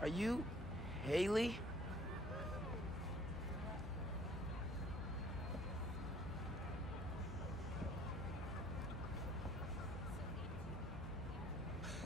Are you Haley?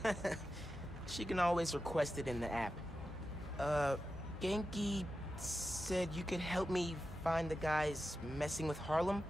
she can always request it in the app. Uh, Ganke said you could help me find the guys messing with Harlem?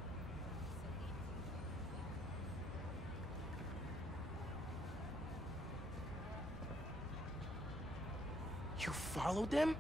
Followed them?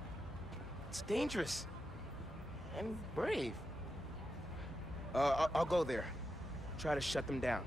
It's dangerous. And brave. Uh, I'll, I'll go there. Try to shut them down.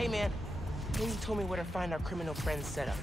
Hey man, Kenny told me where to find our criminal friends setup.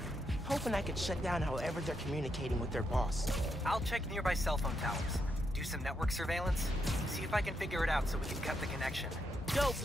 Hoping I could shut down however they're communicating with their boss. I'll check nearby cell phone towers, do some network surveillance, see if I can figure it out so we can cut the connection. Dope!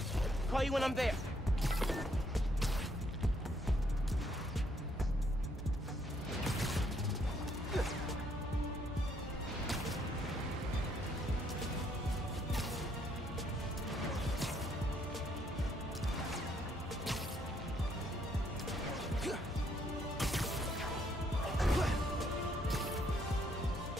Call you when I'm there.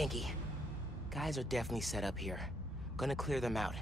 Ganke, guys are definitely set up here. Gonna clear them out.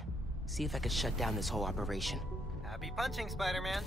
See if I can shut down this whole operation. Happy punching, Spider-Man.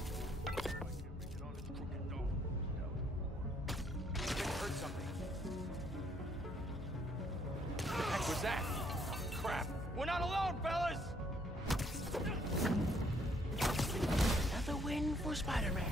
The heck was that? Crap! We're not alone, fellas! Another win for Spider-Man.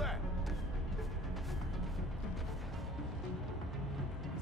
That?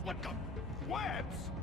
What the? Webs?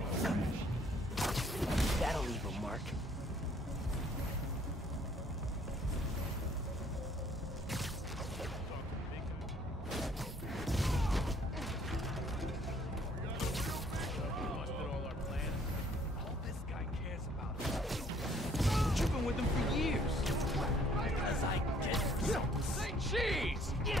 Cheese! This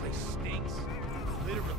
place stinks. Literally.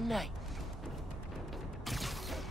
Night.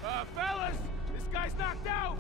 Uh, fellas! This guy's knocked out!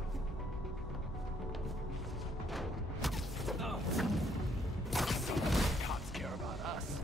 Cops care about us.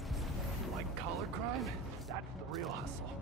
Like collar crime? That's the real hustle.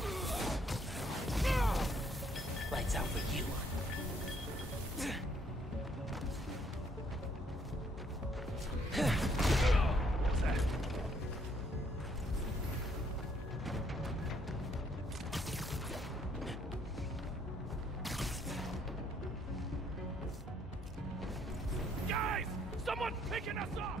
Someone's picking us up!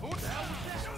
Who the hell was that?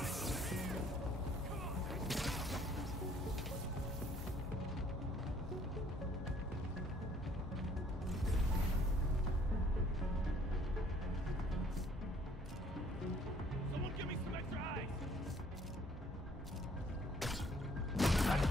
Give me some extra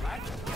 eyes!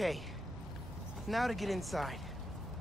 Okay. Now to get inside.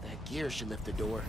That gear should lift the door.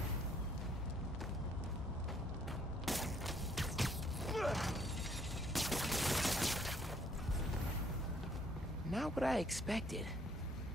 Not what I expected.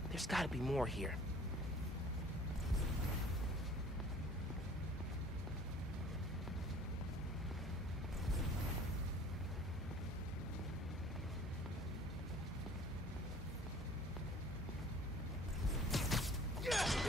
There's gotta be more here.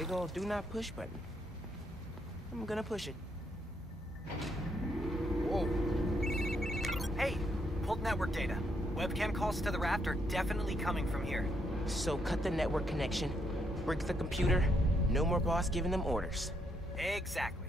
Big old do not push button. I'm gonna push it. Whoa. Hey, pulled network data. Webcam calls to the raft are definitely coming from here. So cut the network connection, break the computer, no more boss giving them orders. Exactly.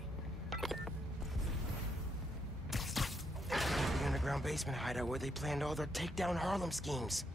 The underground basement hideout where they planned all their takedown Harlem schemes.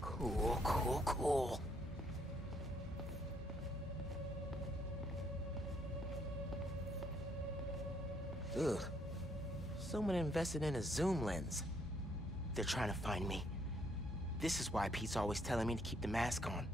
Cool, cool, cool. Ugh. Someone invested in a zoom lens. They're trying to find me. This is why Pete's always telling me to keep the mask on.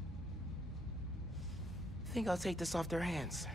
Think I'll take this off their hands.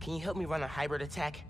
Can you help me run a hybrid attack?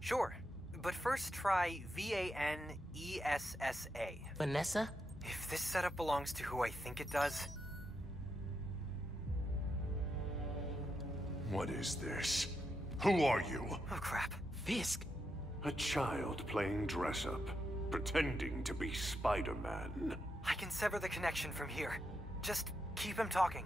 Sure, but first try V-A-N-E-S-S-A. Vanessa? If this setup belongs to who I think it does, What is this? Who are you? oh crap. Fisk? A child playing dress up, pretending to be Spider-Man. I can sever the connection from here. Just keep him talking.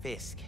Fisk.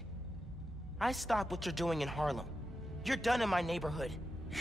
I stop what you're doing in Harlem. You're done in my neighborhood.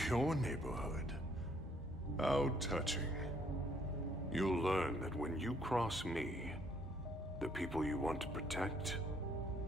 Your neighborhood. How touching. You'll learn that when you cross me, the people you want to protect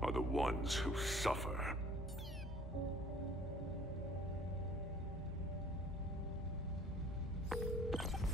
are the ones who suffer.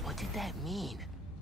What did that mean?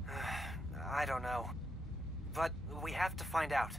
I don't know. But we have to find out.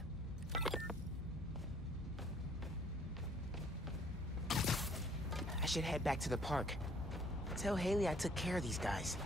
I should head back to the park. Tell Haley I took care of these guys.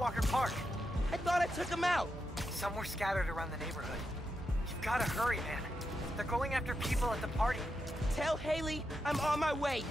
Attacking CJ Walker Park. I thought I took them out. Some were scattered around the neighborhood. You've gotta hurry, man. They're going after people at the party. Tell Haley I'm on my way.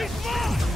He's mine!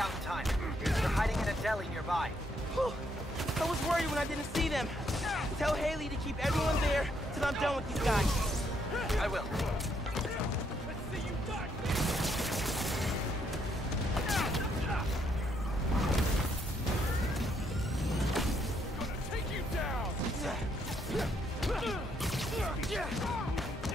Out in time. They're hiding in a deli nearby. I was worried when I didn't see them. Tell Haley to keep everyone there till I'm done with these guys. I will.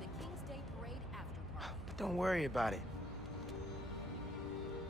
The King's Day Parade after party. Don't worry about it.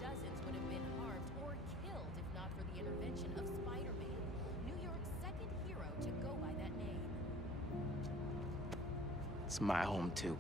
Dozens would have been harmed or killed if not for the intervention of Spider-Man, New York's second hero to go by that name. It's my home, too.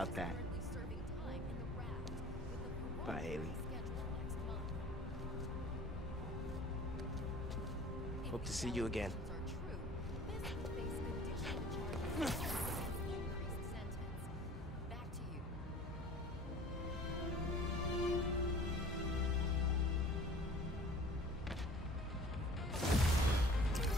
With a Bye, Haley. Hope to see you again.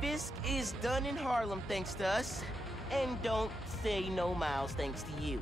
Fisk is done in Harlem thanks to us. And don't say no miles thanks to you.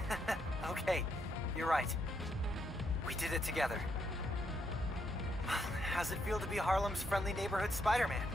okay, you're right. We did it together. How's it feel to be Harlem's friendly neighborhood Spider-Man?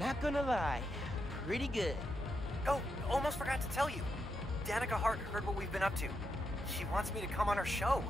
Not gonna lie, pretty good. Oh, almost forgot to tell you. Danika Hart heard what we've been up to. She wants me to come on her show.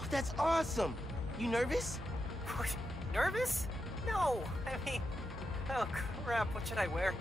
Oh, that's awesome. You nervous? Nervous? No, I mean, oh crap, what should I wear?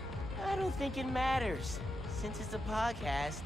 I don't think it matters. Since it's a podcast,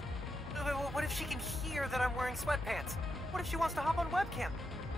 Uh, wh- What if she can hear that I'm wearing sweatpants? What if she wants to hop on webcam?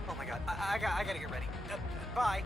Oh my god, I, I, got, I gotta get ready. Uh, bye.